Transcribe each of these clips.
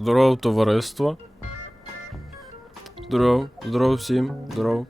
Здорово, товариство. Здорово, здорово всім, здорово.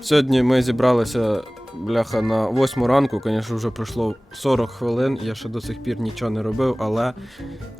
Сьогодні ми зібралися, бляха, на 8 ранку. Звісно, вже пройшло 40 хвилин. Я ще до сих пір нічого не робив, але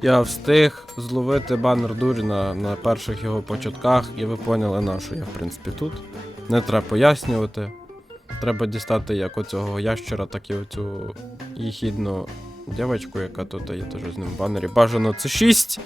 я встиг зловити банер Дуріна на перших його початках, і ви поняли, на що я, в принципі, тут. Не треба пояснювати. Треба дістати як оцього ящера, так і оцю їхідну дівчинку, яка тут є теж з ним в банері. Бажано це 6,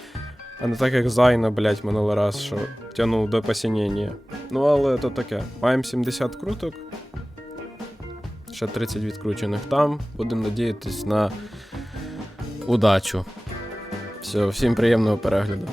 а не так як Зайна, блять, минулий раз, що тягнув до посінення. Ну, але то таке. Маємо 70 круток. Ще 30 відкручених там. Будемо надіятись на удачу. Все, всім приємного перегляду.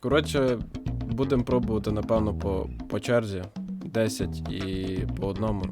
Коротше, будемо пробувати, напевно, по, по черзі. 10 і по одному.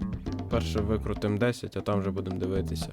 Перше викрутимо 10, а там вже будемо дивитися.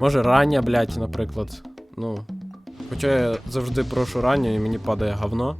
Може рання, блядь, наприклад. Ну. Хоча я завжди прошу рання і мені падає говно.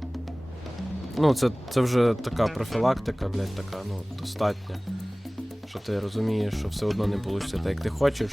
Ну, це, це вже така профілактика, блядь, така, ну, достатня. Що ти розумієш, що все одно не вийде так, як ти хочеш.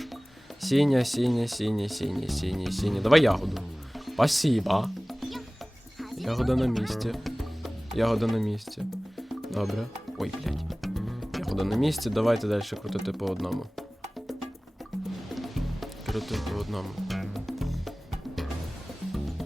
Сіня, сіня, сіня, сіня, сіня, сіня. Давай ягоду. Спасибо. Ягода на місці. Ягода на місці. Добре. Ой, блядь. Ягода на місці. Давайте далі крутити по одному. Крутити по одному.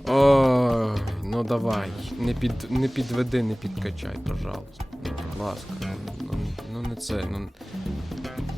Ой, ну давай. Не, під, не підведи, не підкачай, пожалуйста. Ну, будь ласка. Ну, ну не це. Ну,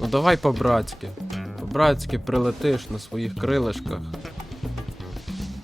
ну давай по-братськи. По-братськи прилетиш на своїх крилишках.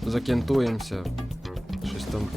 Закентуємося. Там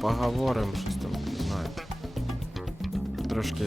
поговоримо, щось там, не знаю. Трошки.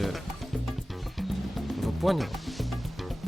Ви поняли?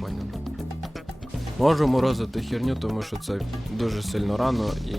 Поняли. Можу морозити херню, тому що це дуже сильно рано, і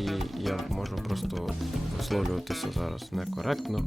я можу просто висловлюватися зараз некоректно.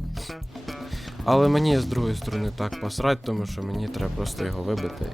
Але мені з другої сторони так посрать, тому що мені треба просто його вибити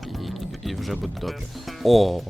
і, і вже буде добре. О!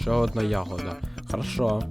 Ще одна ягода. Хорошо.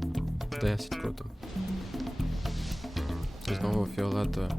10 круто. Знову фіолетове.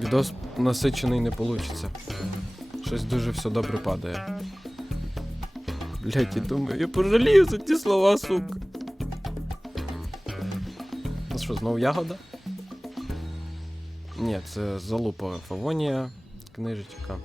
Відос насичений не получиться. Щось дуже все добре падає. Блять, я думаю, я пожалію за ті слова, сука. Ну що, знову ягода? Ні, це залупа Фавонія, книжечка.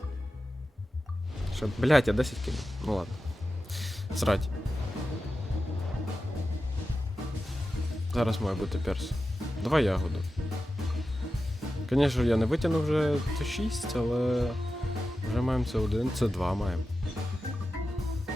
Ще, блять, я 10 кинув. Ну ладно. Срать. Зараз має бути перс. Давай ягоду. Звісно, я не витягнув вже це 6, але вже маємо це 1, це 2 маємо.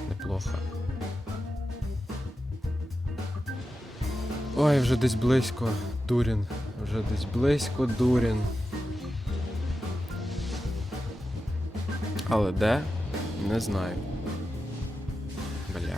Неплохо. Ой, вже десь близько. Дурін. Вже десь близько Дурін. Але де? Не знаю. Бля.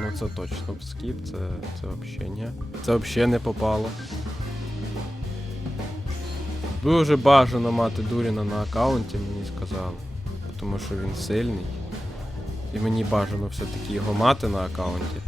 Ну це точно скіп, це, це взагалі. Це взагалі не попало. Дуже бажано мати Дуріна на аккаунті, мені сказали. Тому що він сильний. І мені бажано все-таки його мати на аккаунті.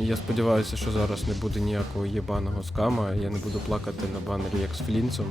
І я сподіваюся, що зараз не буде ніякого єбаного скама, я не буду плакати на банері як з Флінцем.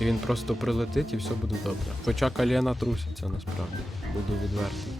І він просто прилетить і все буде добре. Хоча коліна трусяться насправді, буду відвертий.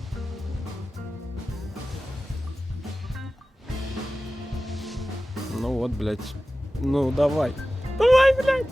Ну от, блядь. Ну давай. Давай, блядь.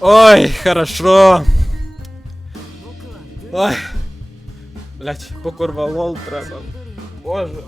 Ой, хорошо. Ой. Блядь, покорвалол треба. Боже.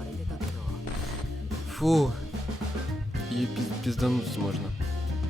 Фу. І піз- пізданутись можна.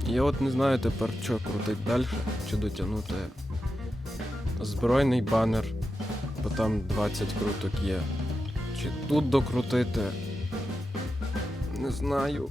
Я от не знаю тепер, що крутить далі, чи дотягнути збройний банер, бо там 20 круток є. Чи тут докрутити. Не знаю.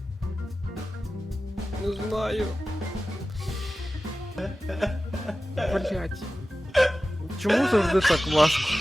Не знаю. Блять. Чому завжди так важко?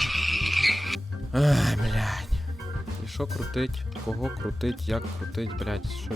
Ай, блядь. І що крутить? Кого крутить? Як крутить, блядь, що?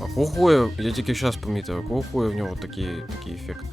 А хуя? Я тільки зараз помітив, а хуя в нього такий, такий ефект?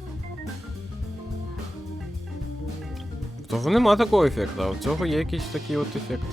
Того нема такого ефекту, а у цього є якийсь такий от ефект.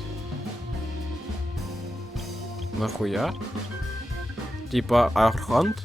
Нахуя? Типа Архант?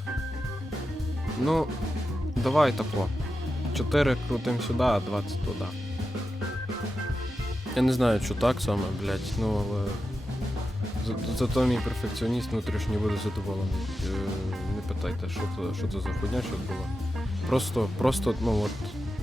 Ну, давай тако. 4 крутим сюди, а 20 туди. Я не знаю, що так саме, блядь, ну але. За- Зато мій перфекціоніст внутрішній буде задоволений. Е, Не питайте, що це, що це за хуйня що була. Просто, просто, ну от,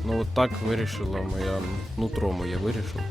ну от так вирішила моя нутро моє вирішило.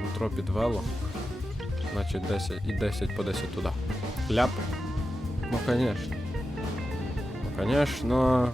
Нутро підвело. Значить 10 і 10 по 10 туди. Ляп. Ну конечно. Ну конечно.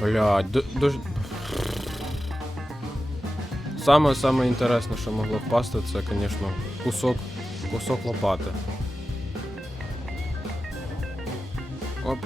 Блядь, дуже. Саме саме інтересне, що могло впасти, це, звісно, кусок, кусок лопати. Оп.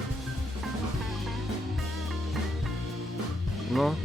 Ну.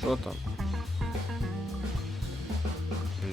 Що там?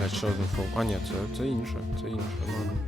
Блять, що за фол? А ні, це, це інше, це інше, ладно.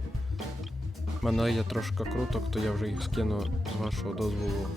У мене є трошки круток, то я вже їх скину з вашого дозволу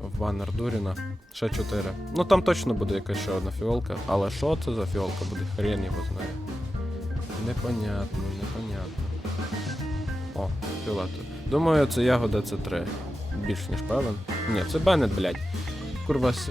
в банер Дуріна. Ще 4. Ну там точно буде якась ще одна фіолка, але що це за фіолка буде, хрен його знає. Непонятно, непонятно. О, фіолетовий. Думаю, це ягода це 3. Більш ніж певен. Ні, це Беннет, блядь. Курва с...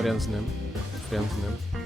Хрен з ним. Хрен з ним.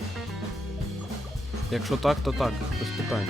Якщо так, то так, без питань.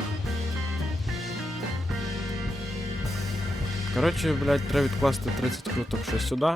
Коротше, блядь, треба відкласти 30 круток ще сюди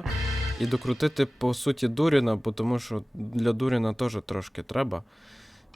і докрутити по суті Дуріна, тому що для Дуріна теж трошки треба.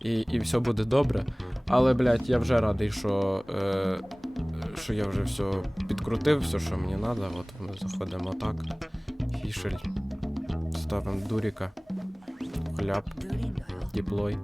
І, і все буде добре. Але, блядь, я вже радий, що, е, що я вже все підкрутив, все, що мені треба. От ми заходимо так. Фішель. Ставимо Дуріка. Хляб. Діплой.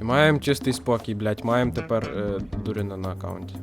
І маємо чистий спокій, блядь. Маємо тепер е, Дуріна на аккаунті.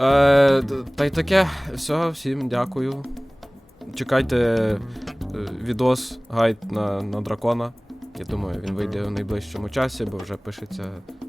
Е, та й таке. Все, всім дякую. Чекайте е, відос, гайд на, на дракона. Я думаю, він вийде у найближчому часі, бо вже пишеться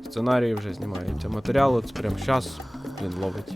сценарій, вже знімається матеріал. От прямо зараз він ловить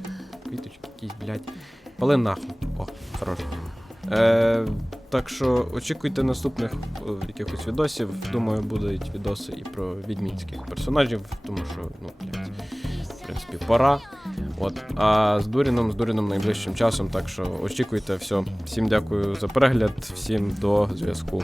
квіточки якісь, блядь. Пали нахуй. О, хорош. Е, так що очікуйте наступних е, якихось відосів. Думаю, будуть відоси і про відмінських персонажів, тому що, ну, блядь, в принципі, пора. От. А з Дуріном, з Дуріном найближчим часом, так що очікуйте все. Всім дякую за перегляд, всім до зв'язку.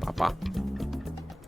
Па-па.